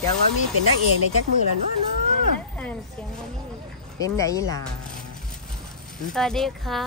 เดี๋ยวว่ามีเป็นนางเอกในจักมือแล้วเนาะเนาะเออเสียงวันนี้เป็นไหนล่ะสวัสดีค่ะ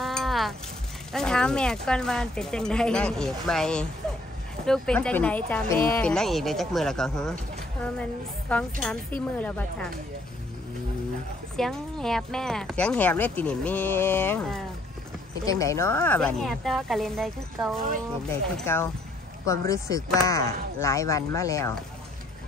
ต้องถามแม่ก่อนว่าเป็นจังไดนางเอกใหม่ลูกเป็นจังไดจ้าเป็นแม่เป็นนางเอกในจักมือแล้วก็เหรอเออมันสองสามสี่มือแล้วบ่จ้าอืมเสียงแหบแม่ เสียงแหบเลยตินี่แม่งอ่าเป็นจังไดเนาะเสีบัยดงแหนี้บแต่ว่าก็เล่นได้คือเก่าเห็นได้คือเก่าความรู้สึกว่าหลายวันมาแล้ว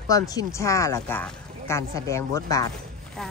ความชินชาแล้วก็การแสดงบทบาทจ้า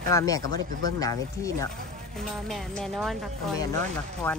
แต่ว่าแม่ก็ไม่ได้ไปเบื้องหน้าเวทีเนาะเห็นบ่แม่แม่นอนพักผ่อนแม่นอนละคร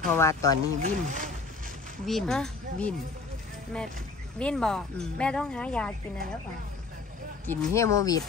เพราะว่าตอนนี้วินวินฮะวินแม่วินบอกอืมแม่ต้องหายากินอะไรแล้วป่ะกินเฮโมวิด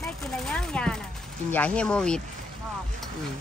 แม่กินอะไรย่างยาน่ะ กินยาเฮโมวิดบอกอืม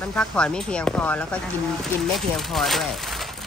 มันพักผ่อนไม่เพียงพอแล้วก็กินกินไม่เพียงพอด้วย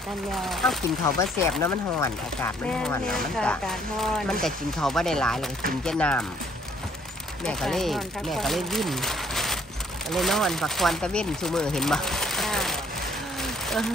นั่นแล้วถ้ากินเขาวบ่แสบเนาะมันห่อนอากาศมันแม่ห่อนแม่เนาะมันค่ะจะอากาศร้อนมันจะกินเขาวบ่ได้หลายแล้วก็กินแค่น้ำแม่ก็เลยพักผ่อน แม่ก็เลยวิ่นก็เลยนอนพักผ่อนตะเว้นชูมือเห็นบ่จ้า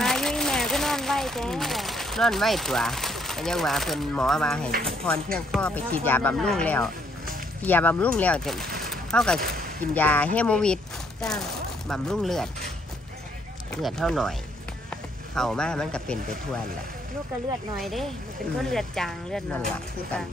อายุอีแม่ก็นอนไว้แจ้นอนไว้ตัวก็ยังว่าเพิ่นหมอมาให้พักผ่อนเพียงพอไปฉีดยาบำรุงแล้วฉีดยาบำรุงแล้วแต่เขาก็กินยาเฮโมวิด จ้าบำรุงเลือด เลือดเท่าหน่อย เข้ามามันก็เป็นไปทั่วแหละลูกก็เลือดหน่อยเด้มันเป็นคนเลือดจางเลือดหน่นั่อนยแหละคือกัน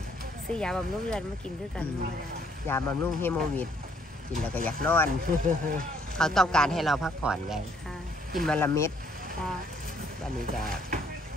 ซื้อยาบำรุงเลือดมากินคือกันอืมยาบำรุงเฮโมวิดกินแล้วก็อยากนอน เขาต้องการให้เราพักผ่อนไง ค่ะกินวันละเม็ดจ้าวันนี้จะ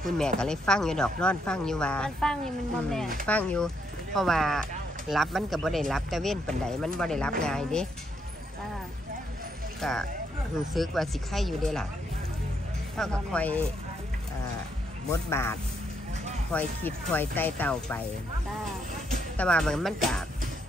คุณแม่ก็เลยฟังอยู่ดอกนอนฟังอยู่ว่า มันฟังนี่มันบ่แม่อืมฟังอยู่ เพราะว่ารับมันก็บ่ได้รับแต่เว้นปันใดมันบ่ได้รับง่ายเด้จ้าก็รู้สึกว่าสิไข่อยู่เด้ล่ะ เขาก็คอยอ่าบทบาทคอยคิดคอยไต่เต่าไปจ้าแต่ว่ามันมันกับ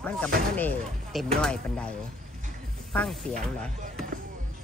มันกับมันทะเลเต็มร้อยปันใดฟังเสียงนะ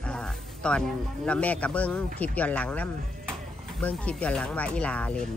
อ่าตอนเราแม่กับเบิ้งคลิปย้อนหลังน้ำเบิ้งคลิปย้อนหลังว่าอีหลาเรียน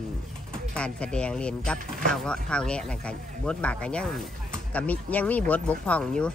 การแสดงเรียนกับเท้าเงาะเท้าแงะนั่นกันบทบาทกันยังกับมียังมีบทบกพร่องอยู่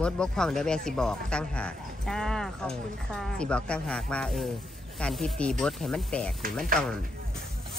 บทบกพร่องเดี๋ยวแม่สิบอกตั้งหากจ้าขอบคุณค่ะสิบอกตั้งหากว่าเออ การที่ตีบทให้มันแตกนี่มันต้อง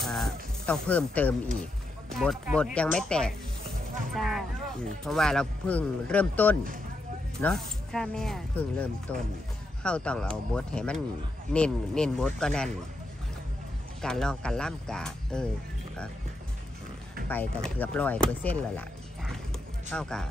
อาต้องเพิ่มเติมอีก บทบทยังไม่แตกจ้าอืมเพราะว่าเราเพิ่งเริ่มต้นเนาะค่ะแม่เพิ่งเริ่มต้นเข้าต้องเอาบทให้มันเน้นเน้นบทก็นั่นการลองการล่ำกะเออก็ไปกันเกือบร้อยเปอร์เซ็นต์แล้วล่ะเข้ากับ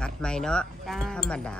หัดไม่เนาะจ้าธรรมดา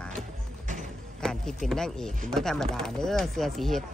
การที่เป็นนางเอกถือว่าธรรมดาเด้อเสื้อสีเฮ็ด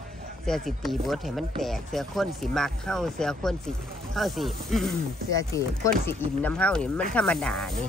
เสื้อสีตีบทให้มันแตก เสื้อข้นสีมักเข้าเสื้อข้นสีเข้าสีเสื้อสีข้นสีอินน้ำเข้านี่มันธรรมดานี่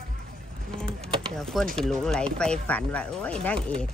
แม่นค่ะเสื้อข้นสีหลงไหลไปฝันว่าโอ้ยนางเอก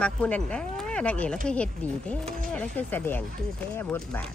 มักผู้นั้นนะนางเอกแล้วคือเฮ็ดดีแท้แล้วคือแสดงคือแท้บทบาท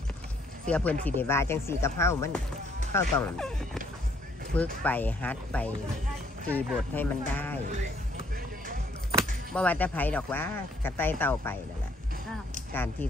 เสื้อเพิ่นสีเดว่าจังสีกับเฮามันเข้าต้องฝึกไปฮัดไปตีบทให้มันได้บ่ว่าแต่ไผดอกว่า กระไตเต่าไปนั่นแหละจ้าการที่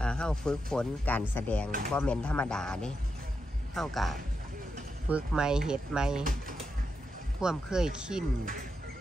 เอ่อเฮาฝึกฝนการแสดงบ่แม่นธรรมดาเด้เฮากะฝึกไม่เฮ็ดไม่ความเคยชิน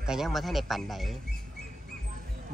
ก็ยังบ่ทันได้ปานใด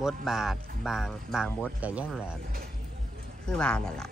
บทบาทบางบางบทก็ยังน่ะคือว่านั่นล่ะ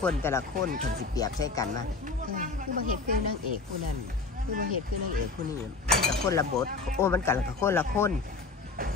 คนแต่ละคนคนสิเปรียบใช้กันมาเอ้ยคือมาเฮ็ดคือนางเอกผู้นั้นคือมาเฮ็ดคือนางเอกผู้นี้มันกับคนละบทโอ้มันกันกับคนละคน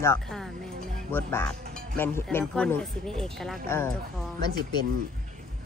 เนาะค่ะแม่แม่บทบาท แม่นแต่แม่นละคผู้นหนึ่งก็สิมีเอกลักษณ์ขเอองอเจ้าของมันสิเป็น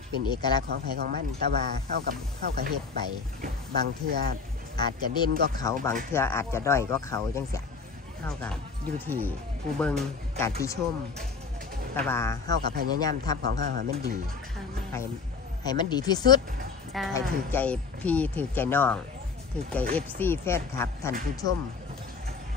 เป็นเอกลักษณ์ของไผของมัน แต่ว่าเข้ากับเข้ากับเฮ็ดไป บางเทืออาจจะเด่นก็เขาบางเทืออาจจะด้อยก็เขาจังเสียเข้ากับอยู่ที่ผู้เบิงการที่ชมแต่ว่าเข้ากับพยายามทำของเขาให้มันดีค่ะแม่ให้ให้มันดีที่สุดจ้าให้ถือใจพี่ถือใจน้องถือใจเอฟซีแฟนครับท่านผู้ชม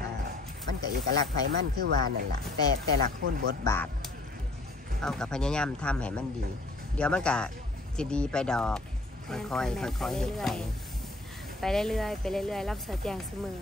อ่า มันก็เอกลักษณ์ไฟมันคือว่านั่นแหละแต่แต่ละคนบทบาท เอากับพยายามทำให้มันดี เดี๋ยวมันก็สิดีไปดอก ค่อยๆค่อยๆเฮ็ดไป ไปเรื่อยๆไปเรื่อยๆรับเสแจงเสมอ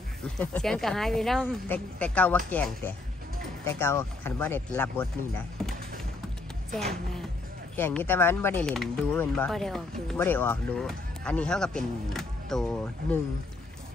เสียงก็หายไปน้แต่แต่เก่าว่าแกล้งแต่แต่เก่าคันว่าได้รับบทนี่นะำแจ้งมาแกล้งนี่แต่ว่ามันบ่ได้เล่นดูแมันบ่ก็ได้ออกดูบ่ได้ออกดู อันนี้เขาก็เป็นตัวหนึ่ง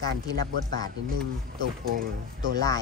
การที่รับบทบาทนี่หนึ่งตัวโกงตัวไล่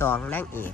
สองนางเอก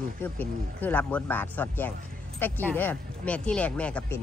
นี่คือเป็นคือรับบทบาทสอดแจ้งแต่กี้เนี่ยแม่ที่แรกแม่ก็เป็น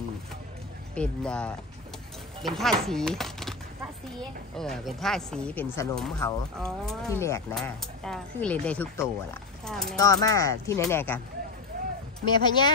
เป็นเอ่อเป็นท่าสีสีเออเป็นท่าสีเป็นสนมเขาอ๋อที่แรกนะจ้าคือเล่นได้ทุกตัวล่ะค่ะแม่ต่อมาที่ไหนๆกันเมียพญา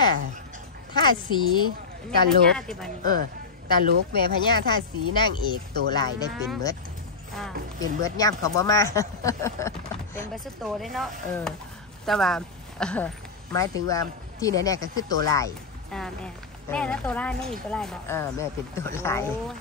ท่าสีตาลกแม่พญาติบัดนี้เออตาลุกเมียพญาท่าสีนางเอกตัวลายได้เป็นเบิดค่ะ เป็นเบิดย่ำเขาบ่มา เป็นบัสโตได้เนาะ เออ แต่ว่าเออหมายถึงว่าที่ไหนๆก็คือตัวลายอ่าแม่แม่แล้วตัวร้ายแม่อีกตัวร้ายเนาะเออแม่เป็นตัวลายโอ้ย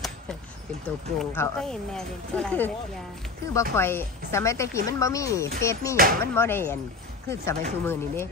เป็นตัวโกงเขาเขาก็เห็นแม่เป็นตัวร้ายเล็กยาคือบ่ค่อยสมัยแตะกี้มันบ่มีเฟซมีหยังมันบ่ได้อันคือสมัยซุมื้อนี้เด้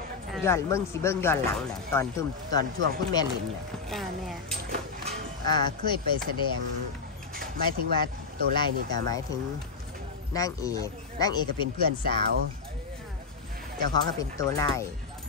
ย้อนเบิ่งสิเบิ่งย้อนหลังน่ะตอนทุ่มตอนช่วงคุณแม่ลินน่ะจ้าแม่อ่าเคยไปแสดงหมายถึงว่า ตัวไล่นี่ก็หมายถึงนางเอกนางเอกก็เป็นเพื่อนสาว เจ้าของก็เป็นตัวไล่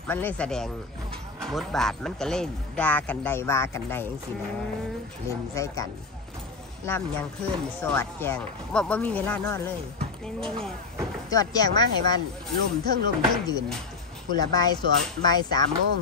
มันเลยแสดงบทบาทมันก็เล่นด่ากันใดว่ากันใดจังอืซี่นะมเล่นใส่กันล่ำยังขึ้นสอดแจงบ่บ่มีเวลานอนเลยแม่แม่แม่จอดแจงมาให้วันลุ่มเทิงลุ่มเทิงยืนพุละบายสองบายสามโมง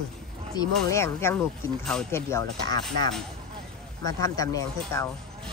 สี่โมงแรงยังลูกกินเขาวเทียเดียวแล้วก็อาบน้ำมาทำตำแหน่งคือเก่า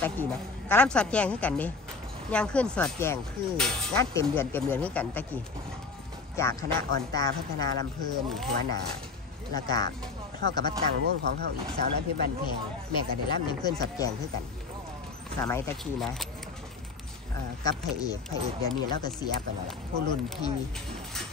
ตะกี้นะกำลังสอดแจงคือกันเด้ยังขึ้นสอดแจงคืองานเต็มเดือนเต็มเดือนคือกันตะกี้จากคณะอ่อนตาพัฒนาลำเพลินหัวหนาล้วก็เข้ากับมาตังวงของเขาอีกสาวน้อยพชรบันแพงแม่ก็ได้รับยังขึ้นสอดแจงคือกัน สมัยตะกี้นะกับพระเอกพระเอกเดี๋ยวนี้เราก็เสียไปแล้วล่ะผู้รุ่นพี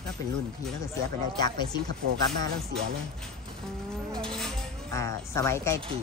ก็เป็นรุ่นพีแล้วก็เสียไปแล้วจากไปสิงคโปร์กลับมาแล้วเสียเลยอ่าสมัยใกล้ตี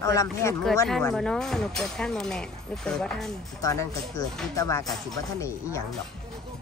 เอาลำแพนหนูเกิดม้วนท่านม้วนบ่เนาะหนูเกิดท่านบ่แม่หนูเกิดว่าท่าน ตอนนั้นก็เกิดที่ตะวากับสิบวัฒนเอกอีหยังหรอก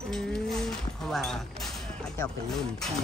อืมเพราะว่าพระเจ้าเป็นรุ่นพี่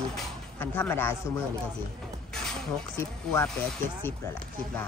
พันธรรมดาซูเมอร์นี่ก็สิหกสิบกว่าแปดเจ็ดสิบแล้วล่ะคิดว่า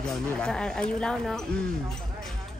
เดี๋ยวนี้นะก็อายุเล่าเนาะอืม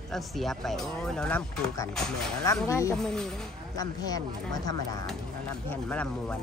เราเสียไปโอ้ยเราล่ำครูกันกับแม่เราเมื่อล่ำวานดีกับมื้อนี้เด้อล่ำแพ่นว่าธรรมดาเราล่ำแพ่นมาล่ำมวน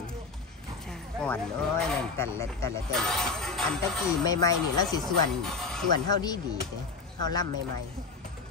จ้าก่อนโอ้ยนั่นแต่ละแต่ละแต่ละอันตะกี้ใหม่ๆนี่เราสิส่วนส่วนเท่าดีดีๆเด้เท่าล่ำใหม่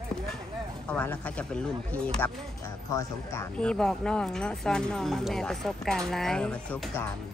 ๆเพราะว่าแล้วเขาจะเป็นรุ่นพี่กับเอ่อพอสงกรารพี่บอกน้องเนาะสอนน้องว่าแม่ประสบการณ์หลายประสบการณ์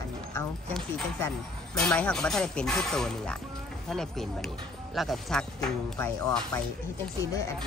อันเอาจังสีจังสันใหม่ๆเขาก็บ่ท่านได้เป็นที่ตัวนี่แหละท่านได้เป็นบัดนี้เราก็ชักจูงไปออกไปเฮ้ยจังสีเด้ออัน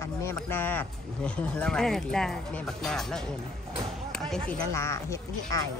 อันแม่บักนาด แล้วว่าดีแม่บักนาดแล้วเอิน เอาจังสีนั่นละเฮ็ดที่อาย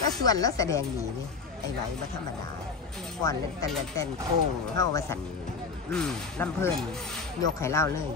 แล้วส่วนแล้วแสดงดีนี่ไอ้ไหวบ่ธรรมดาก่อนแต่ละเต้นโค้งเข้ามาสั่นอืมลำเพลินยกให้เล่าเลย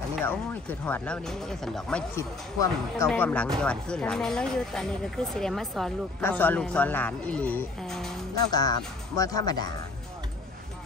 อันนี้ก็โอ้ยเกิดหอดแล้วนี่สันดอกไม่คิดความเก่าความหลังย้อนขึ้นหลัทำงไมเราอยู่ตอนนี้ก็คือสิได้มาสอนลูกมาสอนลูกสอนหลานอีหลีแอนเล่ากับว่าธรรมดา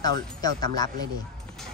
เต่าเจ้าตำรับเลยดิ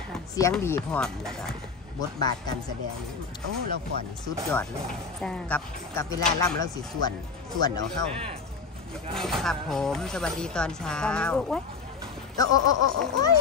ค่ะเสียงดีพร้อมแล้วก็ บทบาทการแสดงนี่โอ้เราก่อนสุดยอดเลยจ้ากับกับเวลาล่ำเราสิส่วนส่วนเอาเข้าครับผมสวัสดีตอนเช้า ตอนนี้ลูกไว้โอ้โอ้โอ้โอ้โอ้โอ้ย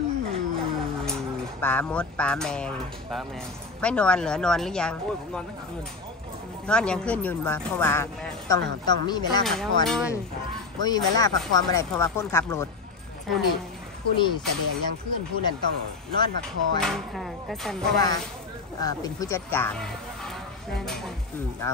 อืมปลามดปลาแมง ตาแม่ไม่นอนเหรอนอนหรือยัง โอ้ยผมนอนทั้งคืนนอนยังขึ้นอยืนมาเพราะว่าต้องต้องมีเวลาพักผ่อนนี่ไม่มีเวลาพักผ่อนอะไรเพราะว่าคนขับรถผู้นี้ ผู้นี้แสดงยังขึ้นผู้นั้นต้องนอนพักผ่อนนั่นค่ะก็สั่นเพก็ราะได้ว่าเอ่อเป็นผู้จัดการนั่นค่ะ อืมเอา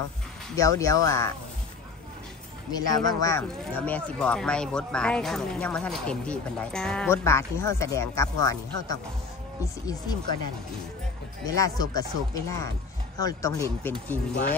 เดี๋ยวเดี๋ยวอะเวลาว่างๆเดี๋ยวแม่สิบอกไม่บทบาทได้ยัค่ะงแม่ยังมาท่านได้เต็มที่ปันใดจ้าบทบาทที่เขาแสดงกับงอนนี่เขาต้องอีซิอีซิมก็นั่นอีกเวลาโศกกับโศกเวลาเขาต้องเล่นเป็นจริงเด้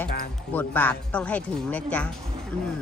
บทบาทต้องให้ถึงนะจ๊ะอืม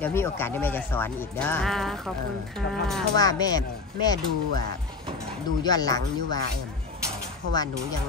เดี๋ยวมีโอกาสเดี๋ยวแม่จะสอนอีกเด้อค่ะขอบคุณค่ะเพราะว่าแม่แม่ดูอะดูย้อนหลังอยู่ว่าเอ็มเพราะว่าหนูยัง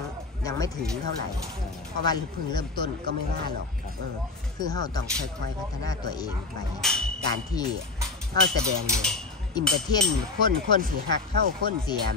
ยังไม่ถึงเท่าไหร่ เพราะว่าเพิ่งเริ่มต้นก็ไม่ว่าหรอกเออคือเขาต้องค่อยๆพัฒนาตัวเองไปการที่เขาแสดงเนี่ยอินเตอร์เทนคนคนสีหักเข้าคนเสียม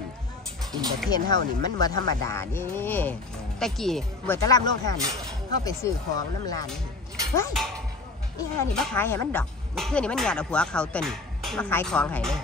อินเตอร์เทนเฮานี่มันบ่ธรรมดาเดิตะกี้เมื่อตะล่ำโรงทานนี่เข้าไปซื้อของน้ำร้านนี่เฮ้ยนี่ฮานี่มาขายให้มันดอก มันเพื่อนี่มันหยาดเอาหัวเขาเต็นมาขายของให้เลย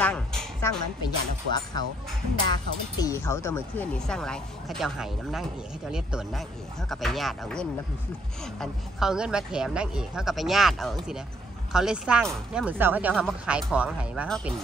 สร้างสร้างมันเป็นหยาดเอาหัวเขามันด่าเขามันตีเขาตัวมือขึ้นนี่สร้างไรเขาเจ้าไห้น้ำนั่งเอกเขาเจ้าเรียกตัวนั่งเอกเขาก็ไปญาติเอาเงินน้ำอันเขาเอาเงินมาแถมนั่งเอกเขาก็ไปญาติเอาสินะเขาเลยสร้างเนี่ยเหมือนเสาเขาจะทำมาขายของให้ว่าเขาเป็น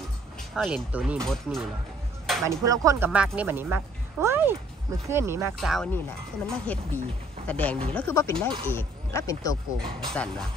เขาเล่นตัวนี้บทนี้นะบันนี้ผู้ลางคนกับมักเนี่ยบันนี้มักเฮ้ยเมื่อคืนนี้มักสาวนี่แหละที่มันน่าเฮ็ดดีแสดงดีแล้วคือว่าเป็นนางเอกแล้วเป็นตัวโกงสั่นว่า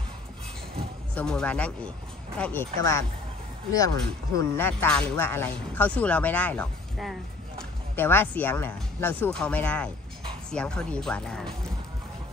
สมมติว่านางเอกนางเอกก็ว่าเรื่องหุ่นหน้าตาหรือว่าอะไร เขาสู้เราไม่ได้หรอก จ้าแต่ว่าเสียงน่ะ เราสู้เขาไม่ได้ เสียงเขาดีกว่าเรา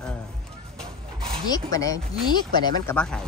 เออยิกไปไหนยิกไปไหนมันกับว่าหาย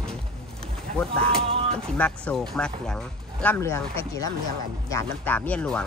บทบาทมันสิมักโศกมักหยัง ล่ำเรืองตะกี้ล่ำเรืองอันหยาดน้ำตาเมียหลวง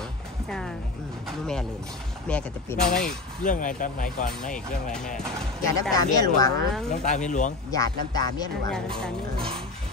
จ้าอืมลูกแม่เล่นแม่ก็จะเป็นแม่ได้เรื่องอะไรตามไหนก่อนนะอีกเรื่องอะไรแม่หยาดน้ำตาเมียหลวงน้ำตาเมียหลวงหยาดน้ำตาเมียหลวง ยาน้ำตาลนี่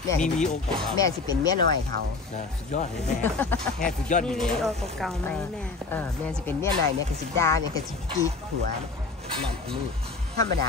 แม่มีก็วีโอเก่าแม่สิเป็นเมียน้อยเขาๆนะสุดยอดเลยแม่ แม่สุดยอดมีอยู่วิแล้ดีโอวเก่าๆไหมแม่ เออแม่สิเป็นเมียน้อยแม่ก็สิด่าแม่ก็สิกีกหัวนั่นอันนี่ ธรรมดา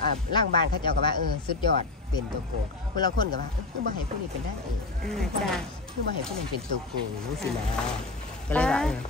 เอ่อร่างบ้านเขาเจ้าก็ว่าเออสุดยอดเป็นตัวโกงคนละคนก็ว่าเออคือบ่ให้ผู้นี้เป็นได้เองอืมจ้าคือบ่ให้ผู้นั้นเป็นตัวโกงรู้สินะก็เลยว่าเออ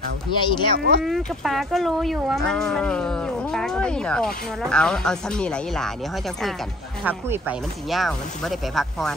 เอาเฮียอีกแล้วโอ้อืมกระปาก็รู้อยู่ว่ามันมันมีอยู่เออปาก็ไม่โอ้ยหยิบน่ะออกเนาะแล้วเอาเอาซ้ำนี่หลายอีหลาเดี๋ยวเขาจะคุยกันจ้ะถ้าคุยไปมันสิยาวมันสิบ่ได้ไปพักผ่อน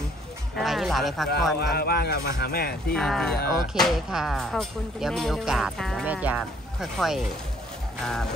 ไปอีหลาไปพักผ่อนกันว่างๆมาหาแม่ที่อ่าที่โอเคค่ะขอบคุณคุณเดี๋ยวแม่มีโอกาสด้วยเดี๋ยวแม่จะค่อยๆอา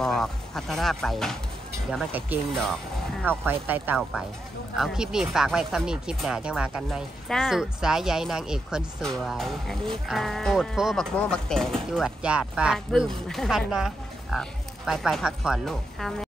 บอกพัฒนาไป เดี๋ยวมันก็เก่งดอกค่ะเข้าคอยไต่เต่าไป เอาคลิปนี้ฝากไว้ซ้ำนี้คลิปหน้าจังมากันในจ้าสุสายใยนางเอกคนสวยสวัสดีอ่าค่ะโปดโฟบักโมบักแตงจวดจาดฟาดฟาดบึ้บึ้มมคันนะอ่าไปไปพักผ่อนลูกค่ะแม่